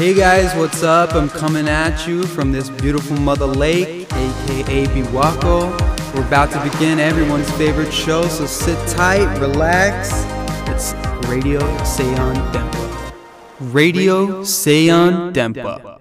Hey guys, what's up? I'm coming at you from this beautiful mother lake, aka Biwako. We're about to begin everyone's favorite show, so sit tight, relax. It's Radio Seion Dempa. Radio Seion Dempa.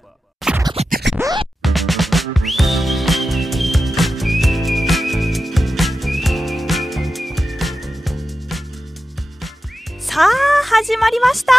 さあ始まりました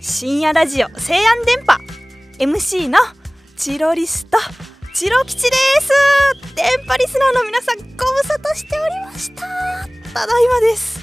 深夜ラジオ西安電波 MC のチロリスとチロ吉です電波リスナーの皆さんご無沙汰しておりましたただいまです。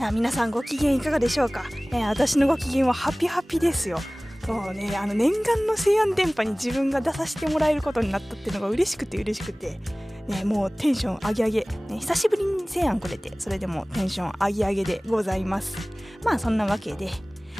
いや皆さんご機嫌いかがでしょうか、えー私のご機嫌はハピハピですよ。もうねあの念願の西安電波に自分が出させてもらえることになったっていうのが嬉しくて嬉しくて。ね、もうテンション上げ上げ、ね、久しぶりに西安来れてそれでもテンション上げ上げでございます。まあそんなわけで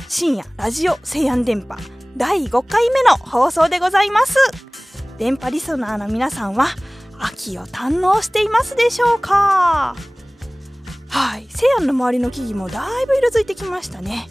深夜ラジオ西安電波。第5回目の放送でございます。電波リスナーの皆さんは秋を堪能していますでしょうか？はい。西安の周りの木々もだいぶ色づいてきましたね。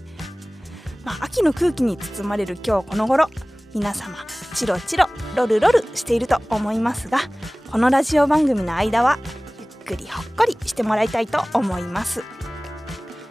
まあ、秋の空気に包まれる今日この頃皆様チロチロロルロルしていると思いますがこのラジオ番組の間はゆっくりほっこりしてもらいたいと思います。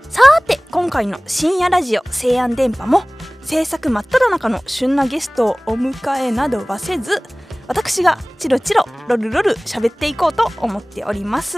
さて今回の深夜ラジオ西安電波も制作真っ只中の旬なゲストをお迎えなどはせず私がチロチロロルロル喋っていこうと思っております、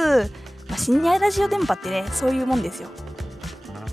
まあ、深夜ラジオ電波ってねそういうもんですよ。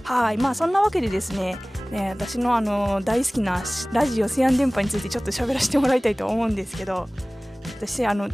はい。まあそんなわけでですねね私のあの大好きなラジオ西安電波についてちょっと喋らせてもらいたいと思うんですけど私あの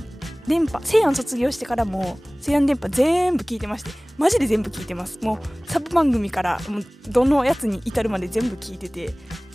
電波西安卒業してからも西安電波全部聞いてましてマジで全部聞いてます。もうサブ番組からもうどのやつに至るまで全部聞いてて、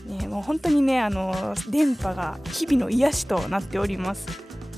ね、もう本当にねあの電波が日々の癒しとなっております。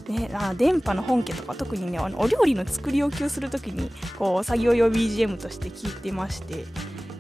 ね、あ電波の本家とか特にねあのお料理の作り置きをするときにこう作業用 BGM として聞いてまして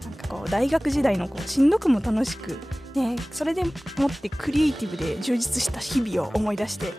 なんかこう大学時代のこうしんどくも楽しく、ね、それでもってクリエイティブで充実した日々を思い出して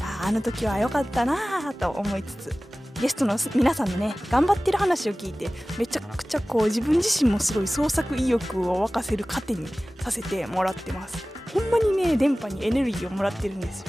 ああの時は良かったなと思いつつゲストの皆さんのね頑張ってる話を聞いてめちゃくちゃこう自分自身もすごい創作意欲を沸かせる糧にさせてもらってます。ほんまにね電波にエネルギーをもらってるんですよ。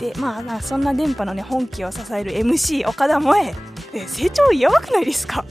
でまあまあそんな電波のね本気を支える MC 岡田萌ええ成長やばくないですか？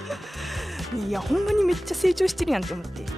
いやほんまにめっちゃ成長してるやんって思って。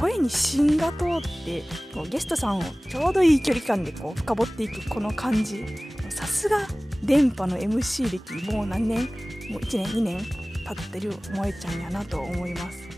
声に芯が通ってこうゲストさんをちょうどいい距離感でこう深掘っていくこの感じ。さすが電波の MC 歴もう何年もう1年2年経ってる萌えちゃんやなと思います。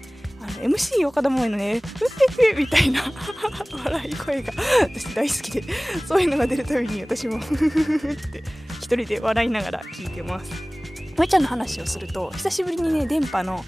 あの MC 岡田萌えのね「うふふ」みたいな 笑い声が 私大好きでそういうのが出るたびに私も 「ふふふ」って一人で笑いながら聞いてます。萌えちゃんの話をすると久しぶりにね電波の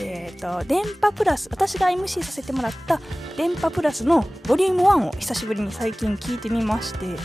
えー、と電波プラス私が MC させてもらった電波プラスのボリューム1を久しぶりに最近聞いてみまして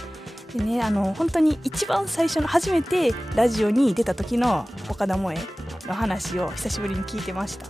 でねあの本当に一番最初の初めてラジオに出た時の岡田萌えの話を久しぶりに聞いてました。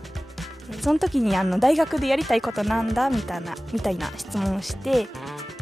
その時にあの大学でやりたいことなんだみたいなみたいな質問をして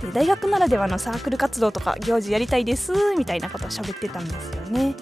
で大学ならではのサークル活動とか行事やりたいですみたいなことを喋ってたんですよね。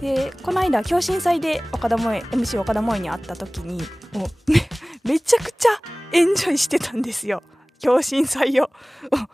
でこの間共振祭で岡田萌 MC 岡田萌えに会った時にもうめめちゃくちゃエンジョイしてたんですよ。共振祭を。もう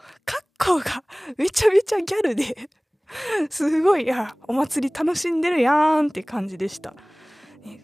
格好がめちゃめちゃギャルで すごいやお祭り楽しんでるやんって感じでした。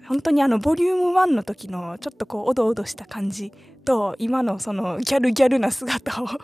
本当にあのボリューム1の時のちょっとこうおどおどした感じと今のそのギャルギャルな姿を比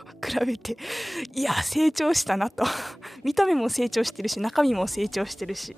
べて いや成長したなと。見た目も成長してるし中身も成長してるし。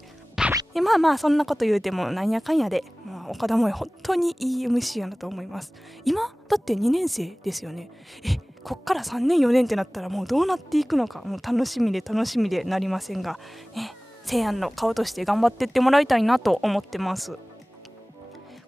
でまあまあそんなこと言うてもなんやかんやで、まあ、岡田萌え本当にいい MC やなと思います。今だって2年生ですよね。えこっから3年4年ってなったらもうどうなっていくのかもう楽しみで楽しみでなりませんがね西安の顔として頑張ってってもらいたいなと思ってます。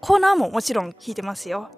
コーナーももちろん聞いてますよ。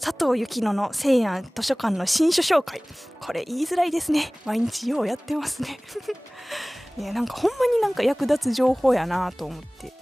佐藤幸乃の西安図書館の新書紹介。これ言いづらいですね。毎日ようやってますね。ねなんかほんまになんか役立つ情報やなと思って。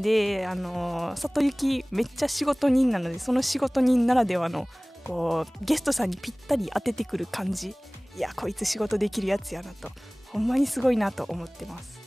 であのー里行きめっちゃ仕事人なのでその仕事人ならではのこうゲストさんにぴったり当ててくる感じ。いやこいつ仕事できるやつやなと。ほんまにすごいなと思ってます、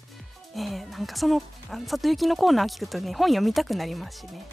えーなんかその里行のコーナー聞くとね本読みたくなりますしね。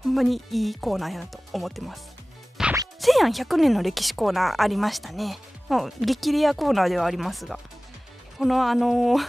ほんまにいいコーナーやなと思ってます。西安100年の歴史コーナーありましたね。もう激レアコーナーではありますが。このあのー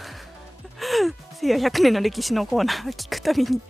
西安100年の歴史のコーナー聞くたびに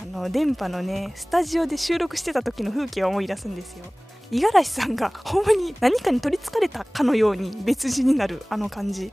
あの電波のねスタジオで収録してた時の風景を思い出すんですよ。五十嵐さんがほんまに何かに取りつかれたかのように別人になるあの感じ。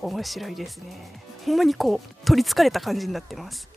面白いですね。ほんまにこう取りつかれた感じになってます。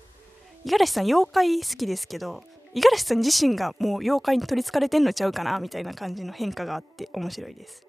五十嵐さん妖怪好きですけど五十嵐さん自身がもう妖怪に取りつかれてんのちゃうかなみたいな感じの変化があって面白いです。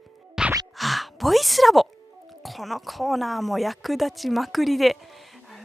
あボイスラボ。このコーナーも役立ちまくりで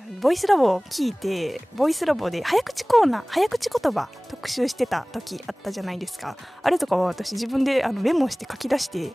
ボイスラボを聞いてボイスラボで早口コーナー早口言葉特集してた時あったじゃないですか。あれとかは私自分であのメモして書き出して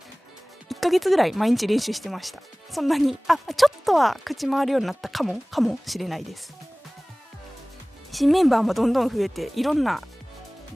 1ヶ月ぐらい毎日練習してました。そんなにあちょっとは口回るようになったかもかもしれないです。新メンバーもどんどん増えていろんな、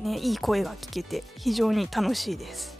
ね、いい声が聞けて非常に楽しいです。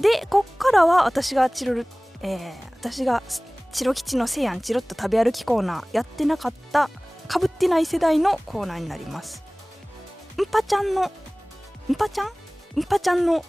でこっからは私がチロル、えー、私がチロ吉のせいやんチロッと食べ歩きコーナーやってなかったかぶってない世代のコーナーになります。んぱちゃんのんぱちゃんんぱちゃんの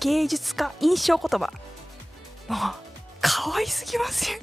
芸術家印象言葉。もう可愛すぎますよ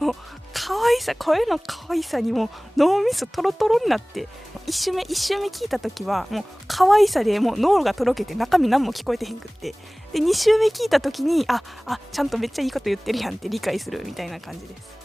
もう可愛さ声の可愛さにも脳みそトロトロになって1周目1周目聞いた時はもう可愛さでもう脳がとろけて中身何も聞こえてへんくって。で2周目聞いた時にああちゃんとめっちゃいいこと言ってるやんって理解するみたいな感じです、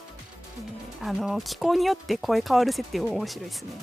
えー、あの気候によって声変わる設定も面白いですね。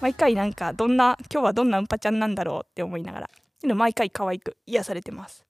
毎回なんかどんな今日はどんなうんぱちゃんなんだろうって思いながら毎回可愛く癒されてます。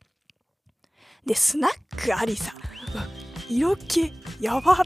でスナックありさ。色気やば。も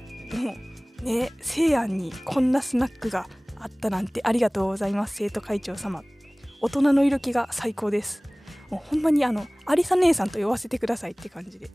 うね西安にこんなスナックがあったなんてありがとうございます生徒会長様。大人の色気が最高です。もうほんまにあのありさ姉さんと呼ばせてくださいって感じで。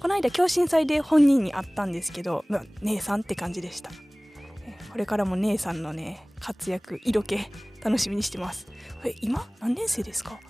この間共震祭で本人に会ったんですけど、まあ、姉さんって感じでした。これからも姉さんのね活躍色気楽しみにしてます。え今何年生ですか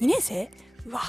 ？2年生？うわ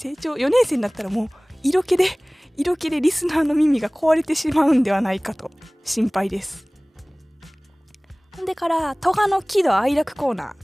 成長4年生になったらもう色気で色気でリスナーの耳が壊れてしまうんではないかと心配です。ほんでから「トガの喜怒哀楽コーナー」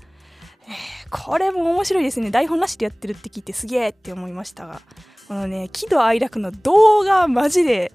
えー、これも面白いですね。台本なしでやってるって聞いてすげえって思いましたがこのね喜怒哀楽の動画マジで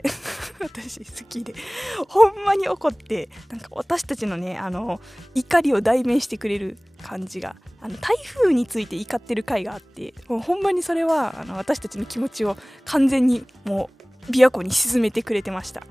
私好きでほんまに怒ってなんか私たちのねあの怒りを代弁してくれる感じがあの台風について怒ってる回があってもうほんまにそれはあの私たちの気持ちを完全にもう琵琶湖に沈めてくれてました。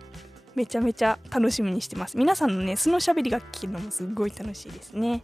めちゃめちゃ楽しみにしてます。皆さんのね素のしゃべりが聞けるのもすごい楽しいですね。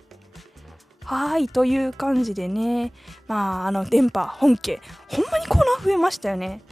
はいという感じでねまああの電波本家ほんまにコーナー増えましたよね。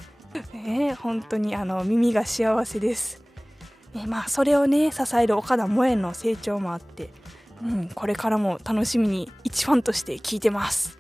えー、本当にあの耳が幸せです、ね、まあそれをね支える岡田萌えの成長もあってうん、これからも楽しみに一ファンとして聞いてます。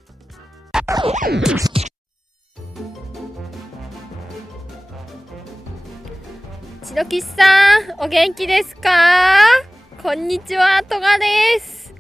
千ろきさんお元気ですか？こんにちは戸賀です。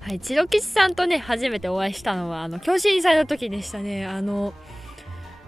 はい千ろきさんとね初めてお会いしたのはあの教師祭の時でしたね。あの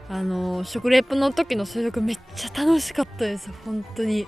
あの食レポの時の収録めっちゃ楽しかったです本当に。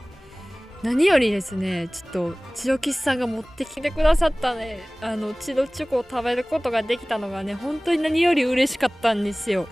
何よりですねちょっとチロキスさんが持ってきてくださったね。あのチロチョコを食べることができたのがね本当に何より嬉しかったんですよ。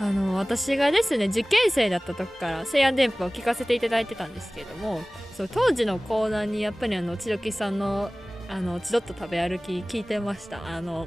あの私がですね受験生だった時から西安電波を聞かせていただいてたんですけれどもそう当時のコーナーにやっぱりあのチロキさんのあのチロッと食べ歩き聞いてました。あの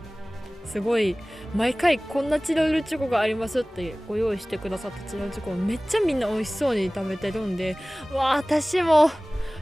すごい毎回こんなチロルチョコがありますってご用意してくださったチロルチョコをめっちゃみんな美味しそうに食べてるんでわあ私も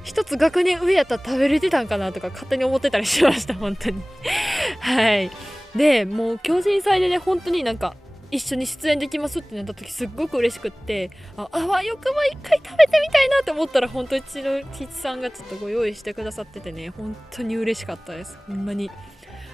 一つ学年上やったら食べれてたんかなとか勝手に思ってたりしました本当に。はい。でもう巨人祭でね本当になんか一緒に出演できますってなった時すっごく嬉しくってああわよくも一回食べてみたいなって思ったら本当にチロキチさんがちょっとご用意してくださっててね本当に嬉しかったです。ほんまに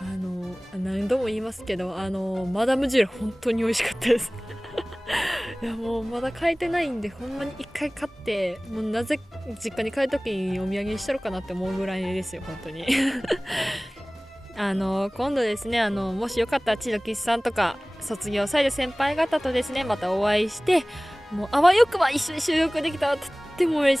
あの何度も言いますけどあのマダムジュエル本当に美味しかったです。いやもうまだ買えてないんでほんまに1回買ってもうなぜ実家に帰る時にお土産にしたのかなって思うぐらいですよ本当に。あの今度ですねあのもしよかったら千鳥さんとか卒業される先輩方とですねまたお会いしてもうあわよくば一緒に収録できたらとっても嬉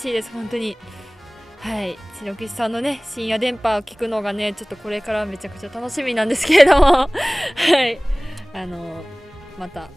しいです本当に。はい。白岸さんのね深夜電波を聞くのがねちょっとこれからめちゃくちゃ楽しみなんですけれども。はい。あのまた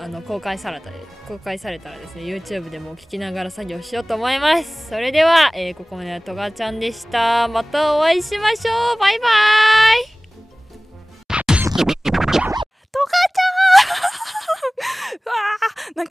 あの公開された公開されたらですね YouTube でも聞きながら作業しようと思います。それでは、えー、ここまではとがちゃんでした。またお会いしましょう。バイバーイ。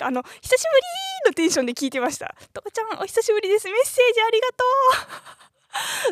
かあの久しぶりのテンションで聞いてました。とがちゃんお久しぶりです。メッセージありがと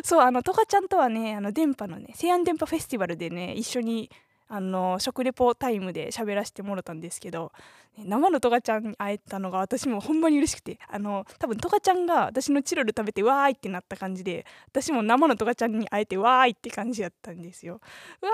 う。そうあのとがちゃんとはねあの電波のね西安電波フェスティバルでね一緒にあの食レポタイムで喋らせてもらったんですけど生のトガちゃんに会えたのが私もほんまに嬉しくてあの多分トガちゃんが私のチロル食べてわーいってなった感じで私も生のトガちゃんに会えてわーいって感じやったんですよ。わー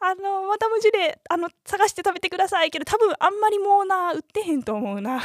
あのまた無事であの探して食べてくださいけど多分あんまりもうな売ってへんと思うな。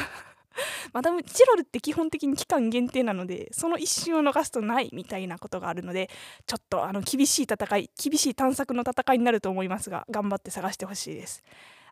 マダムチロルって基本的に期間限定なのでその一瞬を逃すとないみたいなことがあるのでちょっとあの厳しい戦い厳しい探索の戦いになると思いますが頑張って探してほしいです。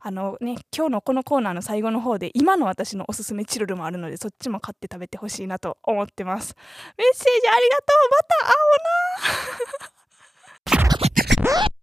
あのね今日のこのコーナーの最後の方で今の私のおすすめチロルもあるのでそっちも買って食べてほしいなと思ってます。メッセージありがとう。また会おうな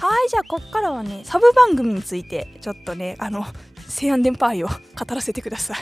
はいじゃあこっからはねサブ番組についてちょっとねあの西安電波愛を語らせてください。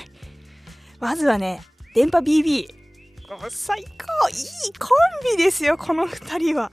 まずはね電波 BB 最高いいコンビですよこの2人は。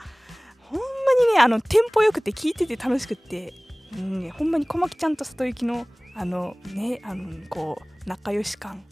ほんまにねあのテンポよくて聞いてて楽しくって。うんね、ほんまに小牧ちゃんと里行のあのねあのこう仲良し感。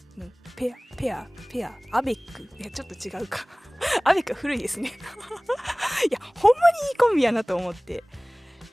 ペアペアペアアベック。いやちょっと違うか。アベックは古いですね。いやほんまにいいコンビやなと思って。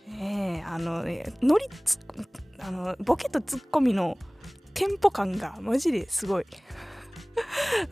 ねあのねノリあのボケとツッコミのテンポ感がマジですごい。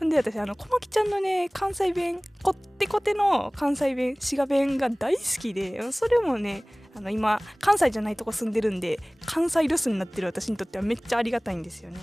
で私あの小牧ちゃんのね関西弁こってこての関西弁滋賀弁が大好きでそれもねあの今関西じゃないとこ住んでるんで関西留守になってる私にとってはめっちゃありがたいんですよね。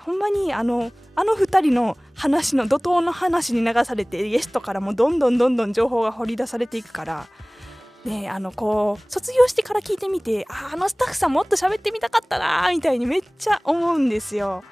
ほんまにあのあの2人の話の怒涛の話に流されてゲストからもどんどんどんどん情報が掘り出されていくからねあのこう卒業してから聞いてみてああのスタッフさんもっと喋ってみたかったなみたいにめっちゃ思うんですよ。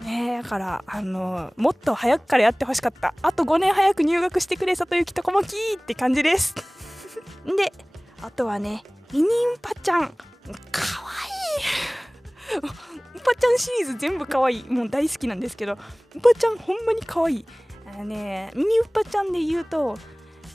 ねだからあのもっと早くからやってほしかった。あと5年早く入学してくれ里行とこもきって感じです。であとはねミニンパちゃん。かわい。いンパちゃんシリーズ全部かわい。いもう大好きなんですけどンパちゃんほんまにかわい。いあのねミニウパちゃんで言うと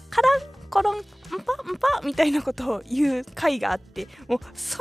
カランコロンんぱん？ぱ？みたいなことを言う回があってもうそ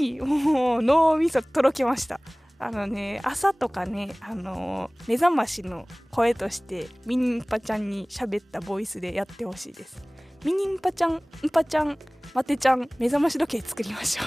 れにもう脳みそとろけました。あのね朝とかねあの目覚ましの声としてミニンパちゃんに喋ったボイスでやってほしいです。ミニンパちゃんんぱちゃんマテちゃん目覚まし時計作りましょう。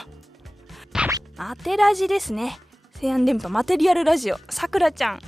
マテラジですね。西安電波マテリアルラジオ。さくらちゃん。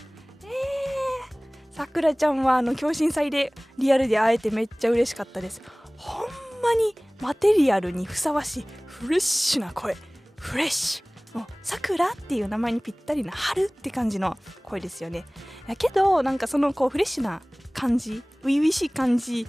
さくらちゃんはあの共振祭でリアルで会えてめっちゃ嬉しかったです。ほんまにマテリアルにふさわしいフレッシュな声。フレッシュ。もうさくらっていう名前にぴったりな春って感じの声ですよね。だけどなんかそのこうフレッシュな感じ初々しい感じ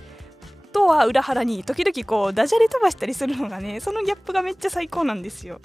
とは裏腹に時々こうダジャレ飛ばしたりするのがねそのギャップがめっちゃ最高なんですよ。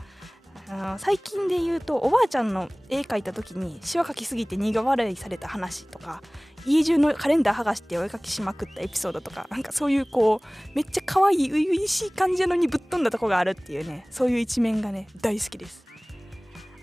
あ最近で言うとおばあちゃんの絵描いた時にしわ描きすぎて苦笑いされた話とか家中のカレンダー剥がしてお絵描きしまくったエピソードとかなんかそういうこうめっちゃ可愛い初々しい感じなのにぶっ飛んだとこがあるっていうねそういう一面がね大好きです。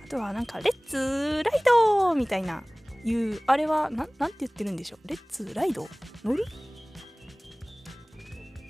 あとはなんか「レッツライド!」みたいないうあれはななんて言ってるんでしょう？レッツライド？乗る？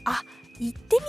あ行ってみよ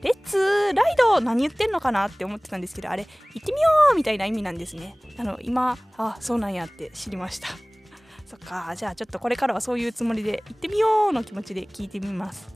う！レッツライド何言ってんのかなって思ってたんですけどあれ行ってみよう！みたいな意味なんですね。あの今あそうなんやって知りました。そっかじゃあちょっとこれからはそういうつもりで行ってみようの気持ちで聞いてみます。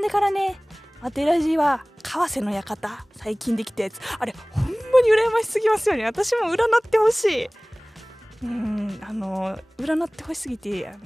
でからねアテラジは川瀬の館最近できたやつ。あれほんまに羨ましすぎますよね。私も占ってほしい。うんあの占ってほしすぎてあの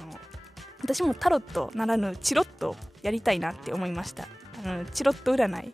私もタロットならぬチロッとやりたいなって思いました。うん、チロット占い。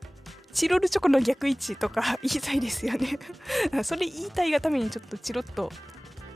チロルチョコの逆位置とか言いたいですよね。それ言いたいがためにちょっとチロッと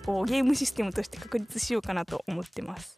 こうゲームシステムとして確立しようかなと思ってます。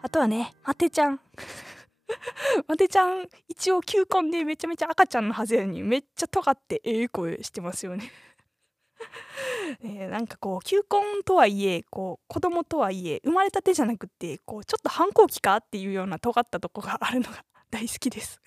あとはねマテちゃん。マテちゃん一応球根でめちゃめちゃ赤ちゃんのはずやにめっちゃ尖ってええ声してますよね。えー、なんかこう球根とはいえこう子供とはいえ生まれたてじゃなくてこうちょっと反抗期かっていうような尖ったとこがあるのが大好きです。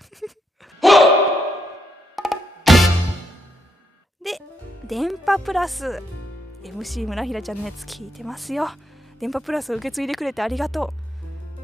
で電波プラス MC 村平ちゃんのやつ聞いてますよ。電波プラスを受け継いでくれてありがと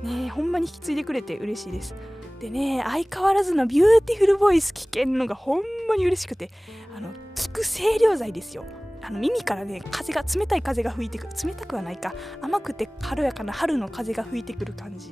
う。ねほんまに引き継いでくれて嬉しいです。でね相変わらずのビューティフルボイス聞けんのがほんまに嬉しくてあの聞く清涼剤ですよ。あの耳からね風が冷たい風が吹いてくる冷たくはないか。甘くて軽やかな春の風が吹いてくる感じ、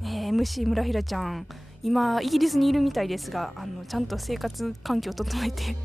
ね、MC 村平ちゃん今イギリスにいるみたいですがあのちゃんと生活環境を整えて、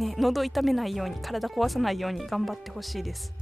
ね、喉痛めないように体壊さないように頑張ってほしいです。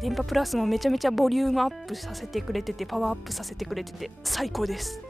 電波プラスもめちゃめちゃボリュームアップさせてくれててパワーアップさせてくれてて最高です。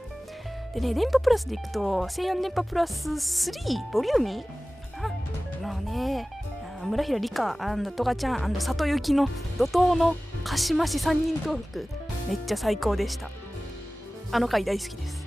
でね電波プラスでいくと西安電波プラス3ボリューミーあのね村平理香トガちゃん里幸の怒涛のかしまし3人トーク。めっちゃ最高でした。あの回大好きです。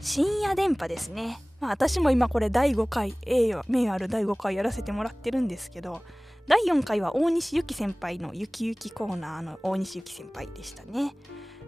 深夜電波ですね、まあ、私も今これ第5回栄誉名誉ある第5回やらせてもらってるんですけど第4回は大西ゆき先輩のゆきゆきコーナーの大西ゆき先輩でしたね。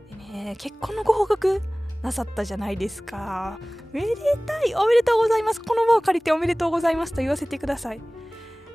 でね結婚のご報告なさったじゃないですか。めでたいおめでとうございます。この場を借りておめでとうございますと言わせてください。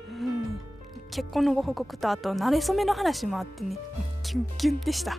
うん。結婚のご報告とあと慣れ初めの話もあってねキュンキュンでした。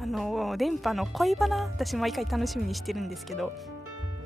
あの電波の恋バナ私毎回楽しみにしてるんですけど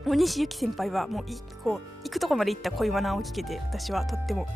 大西ゆき先輩はもういこう行くとこまで行った恋バナを聞けて私はとっても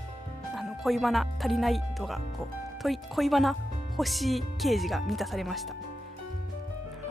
あの恋バナ足りない度がこう恋バナ欲しい刑事が満たされました。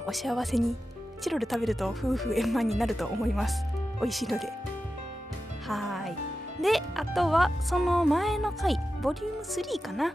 お幸せにチロル食べると夫婦円満になると思います。美味しいので。はい。であとはその前の回ボリューム3かな。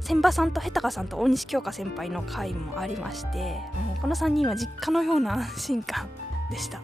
千葉さんとヘタカさんと大西京香先輩の回もありましてもうこの3人は実家のような安心感でした、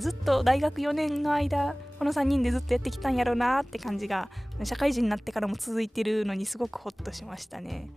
ずっと大学4年の間この3人でずっとやってきたんやろうなって感じが社会人になってからも続いてるのにすごくホッとしましたね。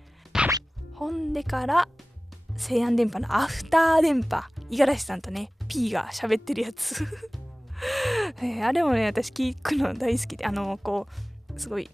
ほんでから西安電波のアフター電波五十嵐さんとね P が喋ってるやつ。え、あれもね私聞くの大好きであのこうすごい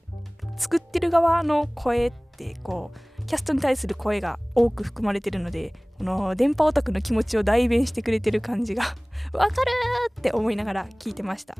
作ってる側の声ってこうキャストに対する声が多く含まれてるのでこの電波オタクの気持ちを代弁してくれてる感じが わかるって思いながら聞いてました。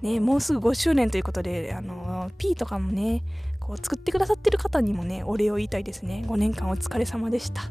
ね、もうすぐ5周年ということで、あの P とかもねこう作ってくださってる方にもねお礼を言いたいですね。5年間お疲れ様でした。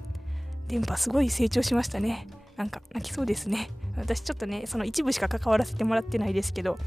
電波すごい成長しましたね。なんか泣きそうですね。私ちょっとねその一部しか関わらせてもらってないですけど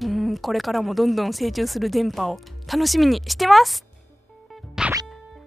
うんこれからもどんどん成長する電波を楽しみにしてます。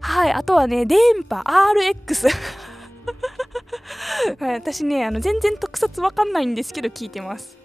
はいあとはね電波 RX はい、私ねあの全然特撮わかんないんですけど聞いてます。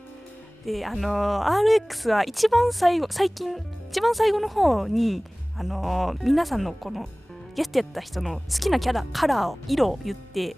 であのー、RX は一番最後最近一番最後の方にあのー、皆さんのこのゲストやった人の好きなキャラカラーを色を言って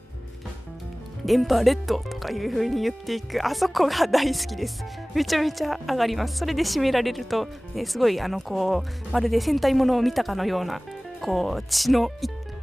電波レッドとかいう風に言っていくあそこが大好きです。めちゃめちゃ上がります。それで締められると、ね、すごいあのこうまるで戦隊ものを見たかのようなこう血の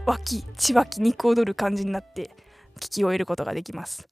脇血脇肉踊る感じになって聞き終えることができます、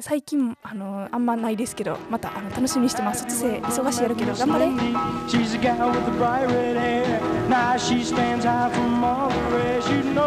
最近あのあんまないですけどまたあの楽しみにしてます。卒生忙しいやるけど頑張れ。She's a gal with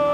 a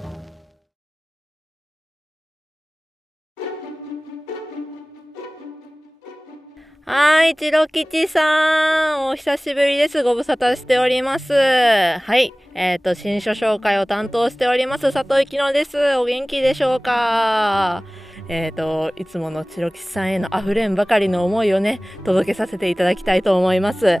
い、チロ吉さん。お久しぶりです。ご無沙汰しております。はい。えっ、ー、と、新書紹介を担当しております、佐藤幸乃です。お元気でしょうか？えっ、ー、と、いつものチロ吉さんへの溢れんばかりの思いをね、届けさせていただきたいと思います。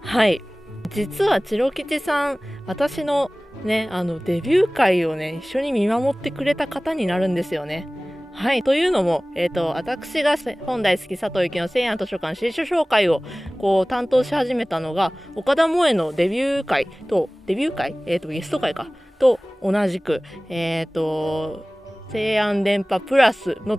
はい。実はチロ吉さん、私のね、あの、デビュー会をね、一緒に見守ってくれた方になるんですよね。はい。というのも、えっ、ー、と、私が本来好き佐藤幸の千夜図書館新書紹介をこう担当し始めたのが、岡田萌のデビュー会と、デビュー会？えっ、ー、と、ゲスト会か。と同じく、えっ、ー、と、西安電波プラスの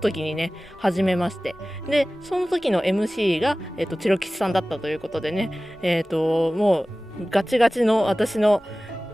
時にね、始めまして。で、その時の MC が、えっ、と、チロキスさんだったということでね、えっ、と、もう、ガチガチの私の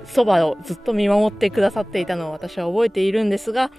そばをずっと見守ってくださっていたのを私は覚えているんですが、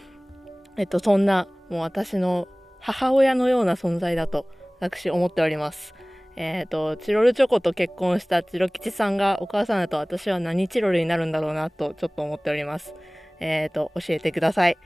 えっと、そんなもう私の母親のような存在だと私思っております。えっ、ー、と、チロルチョコと結婚したチロ吉さんがお母さんだと私は何チロルになるんだろうなとちょっと思っております。えっ、ー、と、教えてください。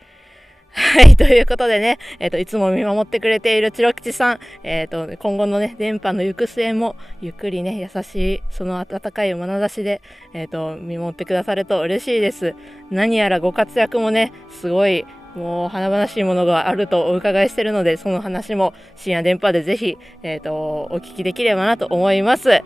はい、ということでね、えっ、ー、と、いつも見守ってくれているチロ吉さん、えっ、と、今後のね、電波の行く末も、ゆっくりね、優しい、その温かい眼差しで、えっ、と、見守ってくださると嬉しいです。何やらご活躍もね、すごい、もう華々しいものがあるとお伺いしているので、その話も深夜電波でぜひ、えっ、ー、と、お聞きできればなと思います。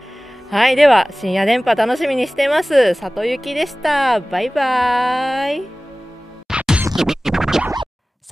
はい、では、深夜電波楽しみにしてます。里幸でした。バイバーイ。里幸あ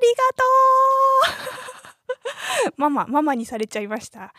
りがとう ママ、ママにされちゃいました。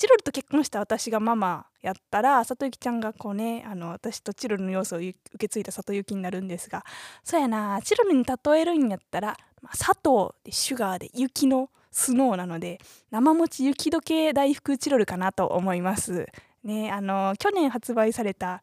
チロルと結婚した私がママやったら里幸ちゃんがこうねあの私とチロルの要素を受け継いだ里幸になるんですがそうやなチロルに例えるんやったら、まあ、砂糖でシュガーで雪のスノーなので生餅雪解け大福チロルかなと思います。ねあの去年発売された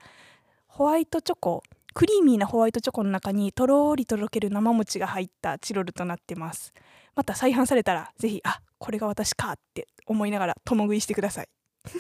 ホワイトチョコクリーミーなホワイトチョコの中にとろーりとろける生餅が入ったチロルとなってます。また再販されたらぜひあこれが私かって思いながら共食いしてください。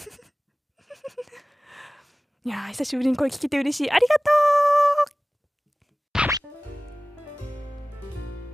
いや久しぶりに声聞けて嬉しい。ありがとう。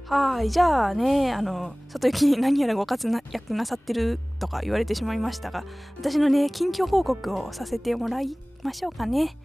はいじゃあねあの里行に何やらご活躍なさってるとか言われてしまいましたが私のね近況報告をさせてもらいましょうかね。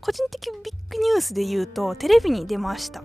個人的ビッグニュースで言うとテレビに出ました。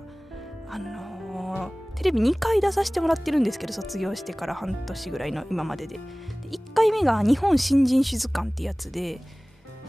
あのーテレビ2回出させてもらってるんですけど卒業してから半年ぐらいの今までで。で1回目が日本新人種図鑑ってやつで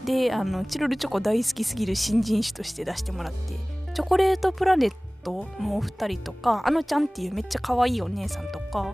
であのチロルチョコ大好きすぎる新人種として出してもらってチョコレートプラネットのお二人とかあのちゃんっていうめっちゃ可愛いお姉さんとかあ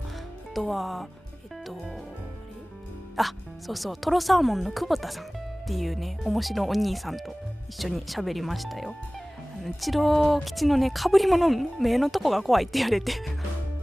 とはえっとあそうそうトロサーモンの久保田さんっていうね面白いお兄さんと一緒に喋りましたよ。チロ吉のねかぶり物の目のとこが怖いって言われて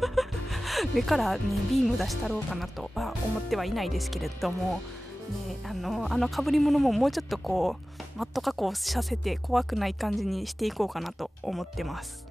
目からねビーム出したろうかなとは思ってはいないですけれども、ね、あのあのかぶり物ももうちょっとこうマット加工させて怖くない感じにしていこうかなと思ってます。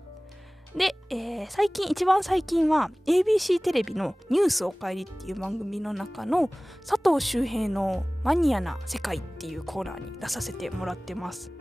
で、えー、最近一番最近は ABC テレビの「ニュースおかえり」っていう番組の中の佐藤周平の「マニアな世界」っていうコーナーに出させてもらってます。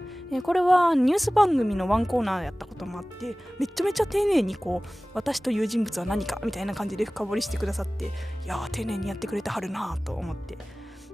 これはニュース番組のワンコーナーやったこともあってめちゃめちゃ丁寧にこう私という人物は何かみたいな感じで深掘りしてくださっていやー丁寧にやってくれてはるなと思って、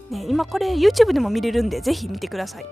ね、今これ YouTube でも見れるんでぜひ見てください。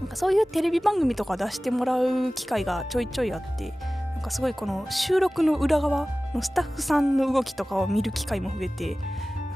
なんかそういうテレビ番組とか出してもらう機会がちょいちょいあってなんかすごいこの収録の裏側のスタッフさんの動きとかを見る機会も増えて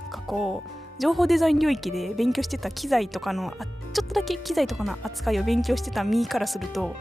なんかこう情報デザイン領域で勉強してた機材とかのちょっとだけ機材とかの扱いを勉強してた身からすると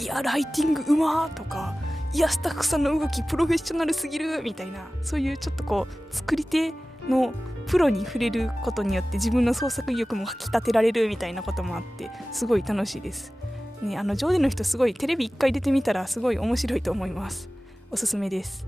いやライティングうまーとかいやスタッフさんの動きプロフェッショナルすぎるみたいなそういうちょっとこう作り手のプロに触れることによって自分の創作意欲もかきたてられるみたいなこともあってすごい楽しいです。ね、あの上手の人すごいテレビ1回出てみたらすごい面白いと思います。おすすめです。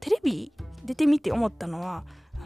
テレビ出てみて思ったのは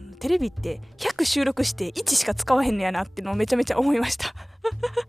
テレビって100収録して1しか使わへんのやなってのをめちゃめちゃ思いました。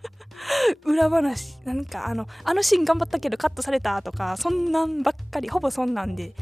裏話なんかあのあのシーン頑張ったけどカットされたとかそんなんばっかりほぼそんなんで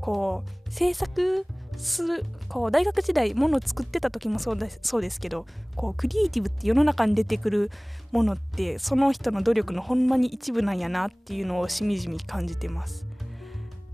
こう制作するこう大学時代もの作ってた時もそうですそうですけどこうクリエイティブって世の中に出てくるものってその人の努力のほんまに一部なんやなっていうのをしみじみ感じてます。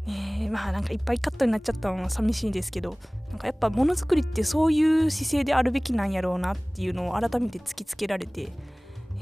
ねまあなんかいっぱいカットになっちゃったのは寂しいですけどなんかやっぱものづくりってそういう姿勢であるべきなんやろうなっていうのを改めて突きつけられて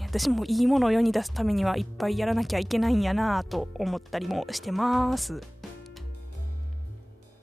私もいいものを世に出すためにはいっぱいやらなきゃいけないんやなと思ったりもしてます。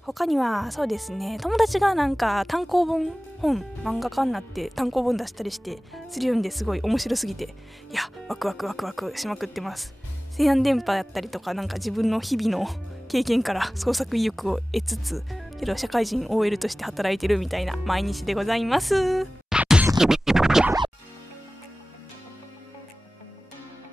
他にはそうですね友達がなんか単行本本漫画家になって単行本出したりしてするようんですごい面白すぎていやワクワクワクワクしまくってます。西安電波やったりとかなんか自分の日々の経験から創作意欲を得つつけど社会人 OL として働いてるみたいな毎日でございます。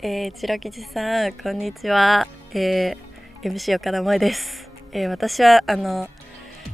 えー、白吉さんこんにちは、えー、MC 岡田萌です、えー、私はあの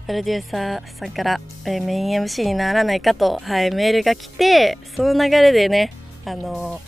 プロデューサーさんから、えー、メイン MC にならないかと、はい、メールが来てその流れでねあの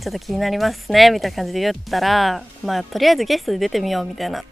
ちょっと気になりますねみたいな感じで言ったらまあとりあえずゲストで出てみようみたいな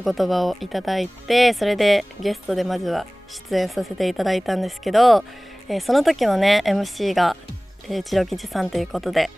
お言葉をいただいてそれでゲストでまずは出演させていただいたんですけど、えー、その時のね MC が、えー、千代吉さんということで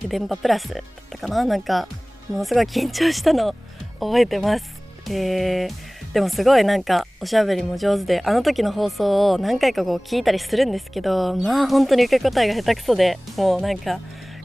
電波プラスだったかな？なんかものすごい緊張したの 覚えてます、えー、でもすごいなんかおしゃべりも上手であの時の放送を何回かこう聞いたりするんですけどまあ本当に受け答えが下手くそでもうなんか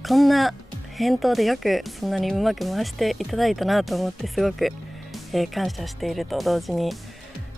こんな返答でよくそんなにうまく回していただいたなと思ってすごく、えー、感謝していると同時に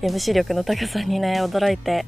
MC 力の高さにね驚いて、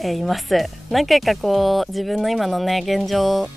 えー、います。何回かこう自分の今のね現状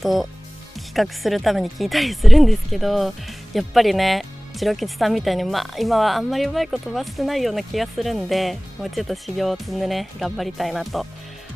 と比較するために聞いたりするんですけどやっぱりね白吉さんみたいにまあ今はあんまりうまいこと飛ばしてないような気がするんでもうちょっと修行を積んでね頑張りたいなと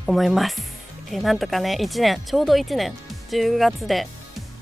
思います、えー、なんとかね1年ちょうど1年10月で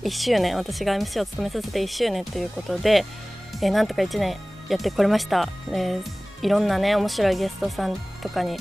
1周年私が MC を務めさせて1周年ということで、えー、なんとか1年やってこれました、えー、いろんなね面白いゲストさんとかに、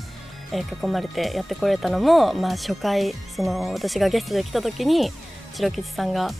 え囲まれてやってこれたのも、まあ、初回その私がゲストで来た時に白吉さんが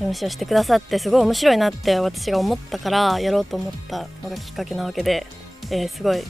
MC をしてくださってすごい面白いなって私が思ったからやろうと思ったのがきっかけなわけで、えー、すごい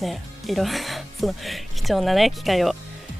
ねいろんなその貴重なね機会を、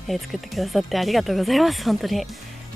えー、作ってくださってありがとうございます本当に、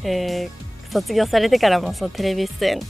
えー、卒業されてからもそのテレビ出演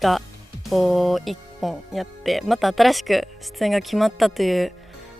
がこう1本やってまた新しく出演が決まったという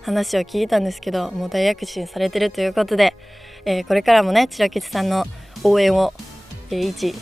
話を聞いたんですけどもう大躍進されてるということで、えー、これからもね白吉さんの応援をえ一フ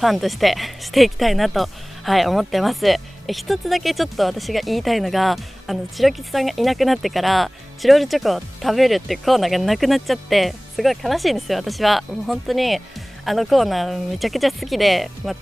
ァンとしてしていきたいなと、はい、思ってます。一つだけちょっと私が言いたいのがあのチロ吉さんがいなくなってからチロルチョコを食べるっていうコーナーがなくなっちゃってすごい悲しいんですよ私はもう本当にあのコーナーめちゃくちゃ好きで、まあ、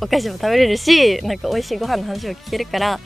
お菓子も食べれるしなんか美味しいご飯の話を聞けるから、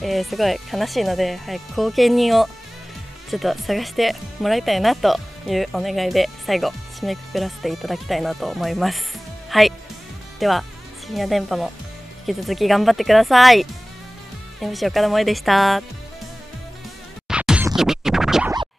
えー、すごい悲しいので、はい、後見人をちょっと探してもらいたいなというお願いで最後締めくくらせていただきたいなと思います。はい。では深夜電波も引き続き頑張ってください。MC 岡田萌でした。MC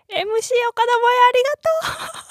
岡田萌ありがとう。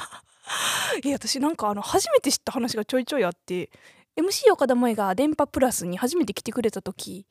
いや私なんかあの初めて知った話がちょいちょいあって MC 岡田萌が電波プラスに初めて来てくれた時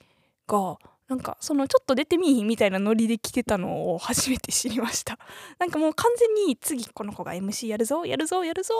がなんかそのちょっと出てみいみたいなノリで来てたのを初めて知りました。なんかもう完全に次この子が MC やるぞやるぞやるぞ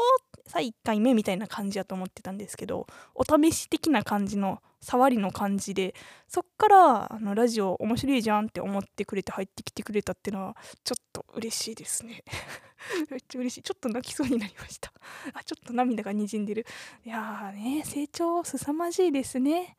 さあ1回目みたいな感じやと思ってたんですけどお試し的な感じの触りの感じでそっからあのラジオ面白いじゃんって思ってくれて入ってきてくれたっていうのはちょっと嬉しいですね。めっちゃ嬉しい。ちょっと泣きそうになりました。あちょっと涙がにじんでる。いやーね成長凄まじいですね。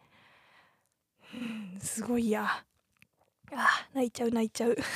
うんすごいや。あ泣いちゃう泣いちゃう。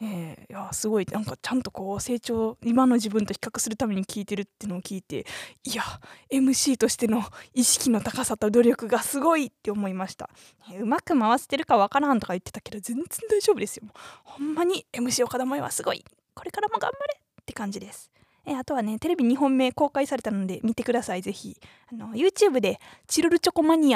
えー、いやすごい。なんかちゃんとこう成長今の自分と比較するために聞いてるっていうのを聞いていや MC としての意識の高さと努力がすごいって思いました、えー、うまく回せてるかわからんとか言ってたけど全然大丈夫ですよ。ほんまに MC 岡田萌はすごい。これからも頑張れって感じです。えあとはねテレビ2本目公開されたので見てください。ぜひ。あの YouTube で「チロルチョコマニ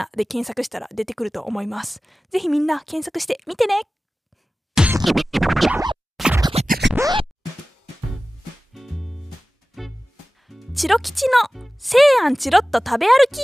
ア」で検索したら出てくると思います。ぜひみんな検索して見てね。チロ吉の西安チロッと食べ歩き。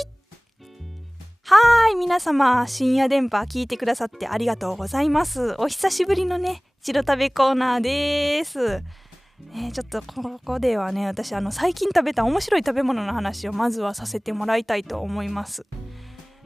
はーい皆様深夜電波聞いてくださってありがとうございます。お久しぶりのねチロ食べコーナーです。ね、ちょっとここではね私あの最近食べた面白い食べ物の話をまずはさせてもらいたいと思います。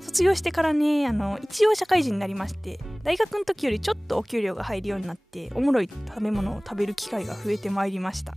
卒業してからねあの一応社会人になりまして大学の時よりちょっとお給料が入るようになっておもろい食べ物を食べる機会が増えてまいりました。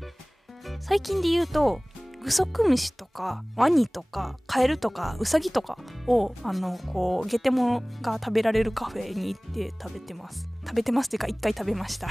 最近で言うとグソクムシとかワニとかカエルとかウサギとかをあのこうゲテモが食べられるカフェに行って食べてます。食べてますっていうか一回食べました。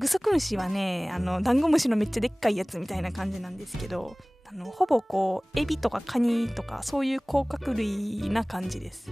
グソクムシはねあのダンゴムシのめっちゃでっかいやつみたいな感じなんですけどあのほぼこうエビとかカニとかそういう甲殻類な感じです。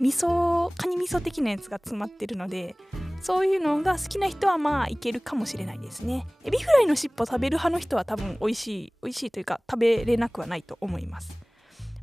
味噌カニ味噌的なやつが詰まってるのでそういうのが好きな人はまあいけるかもしれないですね。エビフライの尻尾食べる派の人は多分美味しい美味しいというか食べれなくはないと思います。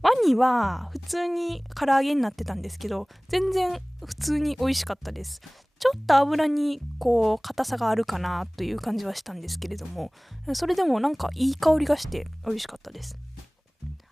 ワニは普通に唐揚げになってたんですけど全然普通に美味しかったです。ちょっと油にこう硬さがあるかなという感じはしたんですけれどもそれでもなんかいい香りがして美味しかったです。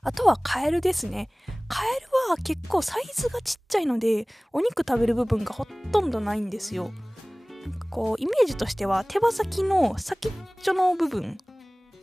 あとはカエルですね。カエルは結構サイズがちっちゃいのでお肉食べる部分がほとんどないんですよ。なんかこうイメージとしては手羽先の先っちょの部分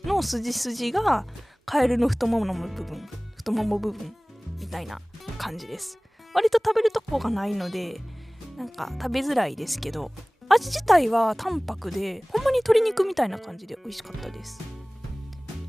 の筋筋がカエルの太ももの部分太もも部分みたいな感じです。割と食べるとこがないのでなんか食べづらいですけど味自体は淡白でほんまに鶏肉みたいな感じで美味しかったです。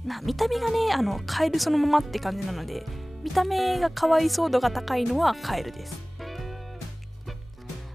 な見た目がねあのカエルそのままって感じなので見た目が可愛そう度が高いのはカエルです。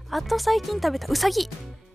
あと最近食べたウサギ。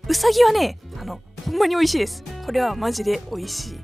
ウサギはねあのほんまに美味しいです。これはマジで美味しい、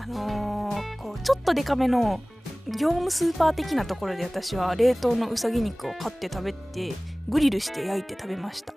あのーこうちょっとデカめの業務スーパー的なところで私は冷凍のうさぎ肉を買って食べてグリルして焼いて食べました。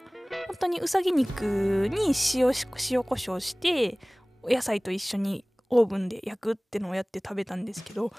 本当にうさぎ肉に塩塩コショウしてお野菜と一緒にオーブンで焼くってのをやって食べたんですけど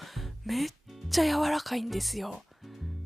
めっちゃ柔らかいんですよ、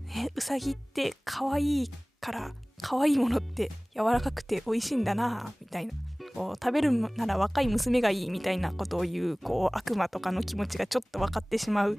ね、うさぎって可愛いから可愛いものって柔らかくて美味しいんだなみたいな。こう食べるなら若い娘がいいみたいなことを言うこう悪魔とかの気持ちがちょっと分かってしまう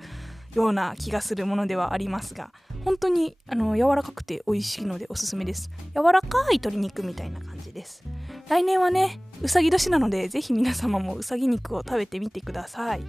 ような気がするものではありますが本当にあの柔らかくて美味しいのでおすすめです。柔らかい鶏肉みたいな感じです。来年はねうさぎ年なのでぜひ皆様もうさぎ肉を食べてみてください。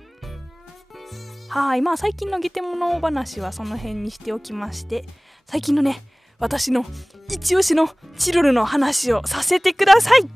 はいまあ最近のゲテモノ話はその辺にしておきまして最近のね私の一押しのチロルの話をさせてください。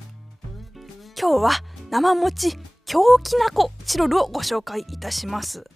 今日は生餅京きなこチロルをご紹介いたします。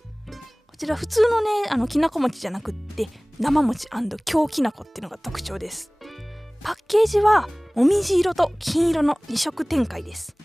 ちら普通のねあのきなこ餅じゃなくって生餅京きなこっていうのが特徴です。パッケージはもみじ色と金色の2色展開です。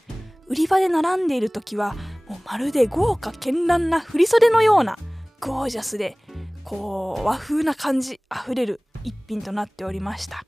売り場で並んでいる時はもうまるで豪華絢爛な振袖のようなゴージャスでこう和風な感じあふれる一品となっておりました。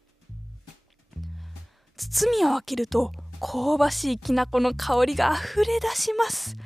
包みを開けると香ばしいきな粉の香りがあふれ出します。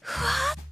ふわっ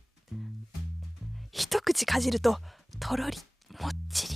一口かじるととろりもっちり。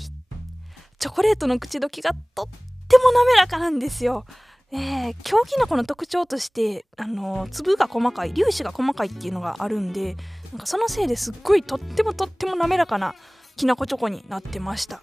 チョコレートの口どけがとっても滑らかなんですよ。えー、京きな粉の特徴としてあの粒が細かい粒子が細かいっていうのがあるんでなんかそのせいですっごいとってもとっても滑らかなきなこチョコになってました。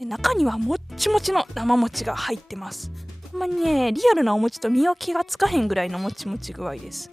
中にはもっちもちの生餅が入ってます。ほんまにねリアルなお餅と見分けがつかへんぐらいのもちもち具合です。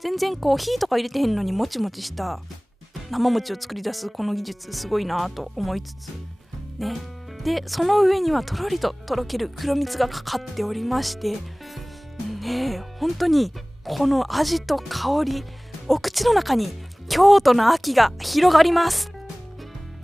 全然こう火とか入れてへんのにもちもちした生餅を作り出すこの技術すごいなと思いつつね。でその上にはとろりととろける黒蜜がかかっておりましてね本当にこの味と香りお口の中に京都の秋が広がります。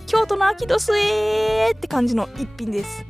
京都の秋どすえーって感じの一品です。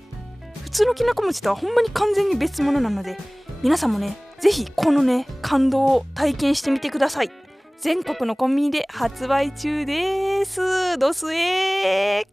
普通のきなこ餅とはほんまに完全に別物なので皆さんもね是非このね感動を体験してみてください。全国のコンビニで発売中です。どすえ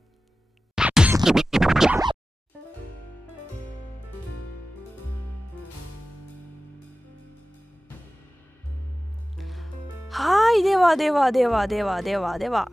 はい。ではではではではではでは。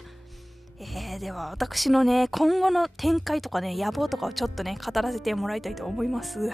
えー、では私のね今後の展開とかね野望とかをちょっとね語らせてもらいたいと思います、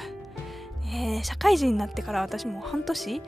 えー、社会人になってから私も半年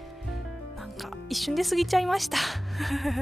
か一瞬で過ぎちゃいました。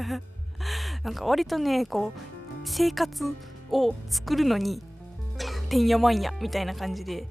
なんか割とねこう生活を作るのにてんやわんやみたいな感じで、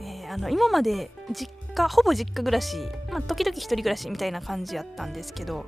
えー、あの今まで実家ほぼ実家暮らし、まあ、時々一人暮らしみたいな感じやったんですけど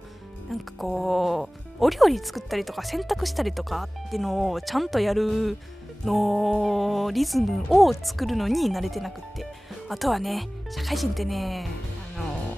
なんかこうお料理作ったりとか洗濯したりとかってのをちゃんとやるのリズムを作るのに慣れてなくって。あとはね社会人ってねあの、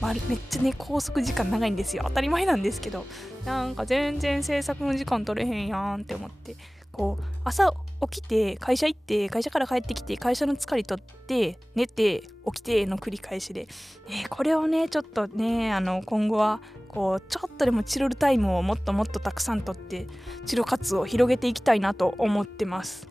まあ、めっちゃね拘束時間長いんですよ。当たり前なんですけど。なんか全然制作の時間取れへんやんって思って。こう朝起きて会社行って会社から帰ってきて会社の疲れ取って寝て起きての繰り返しで、えー、これをねちょっとねあの今後はこうちょっとでもチロルタイムをもっともっとたくさんとってチロ活を広げていきたいなと思ってます。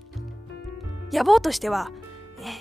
野望としては、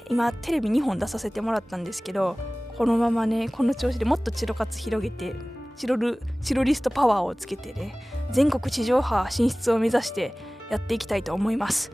今テレビ2本出させてもらったんですけどこのままねこの調子でもっとチロ活広げてチロルチロリストパワーをつけてね全国地上波進出を目指してやっていきたいと思います。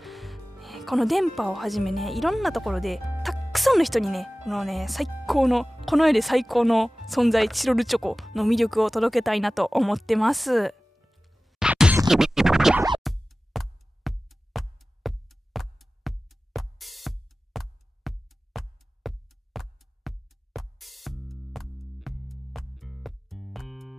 この電波をはじめねいろんなところでたくさんの人にねこのね最高のこの世で最高の存在チロルチョコの魅力を届けたいなと思ってます。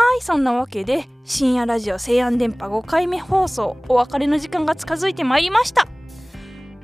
はいそんなわけで深夜ラジオ西安電波5回目放送お別れの時間が近づいてまいりました。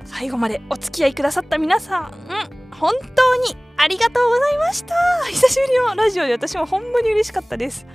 最後までお付き合いくださった皆さん、本当にありがとうございました。久しぶりのラジオで私もほんまに嬉しかったです。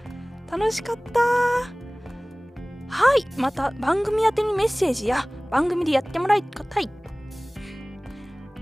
楽しかった。はいまた番組宛にメッセージや番組でやってもらいたい。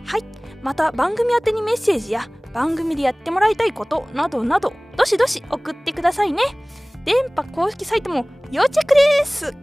はいまた番組宛てにメッセージや番組でやってもらいたいことなどなどどしどし送ってくださいね。電波公式サイトも要チェックです。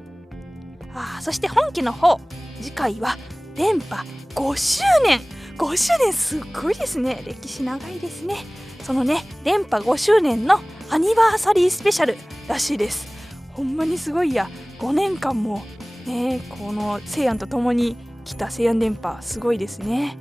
あそして本家の方。次回は電波5周年。5周年すっごいですね。歴史長いですね。そのね電波5周年のアニバーサリースペシャルらしいです。ほんまにすごいや。5年間もねこの西安と共に来た西安電波すごいですね。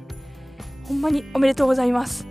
ほんまにおめでとうございます。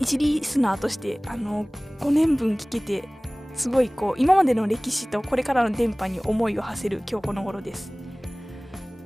一リスナーとしてあの5年分聞けてすごいこう今までの歴史とこれからの電波に思いを馳せる今日この頃です。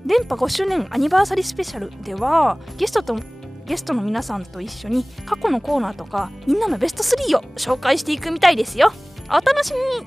電波5周年アニバーサリースペシャルではゲストとゲストの皆さんと一緒に過去のコーナーとかみんなのベスト3を紹介していくみたいですよ。お楽しみに。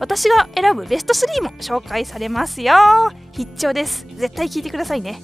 私が選ぶベスト3も紹介されますよ。必聴です。絶対聞いてくださいね。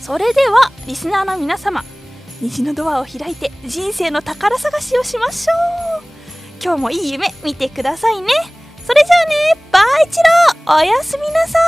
それではリスナーの皆様虹のドアを開いて人生の宝探しをしましょう。今日もいい夢見てくださいね。それじゃあねバイチローおやすみなさ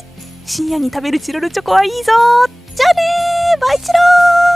い。深夜に食べるチロルチョコはいいぞ。じゃあねバイチロー。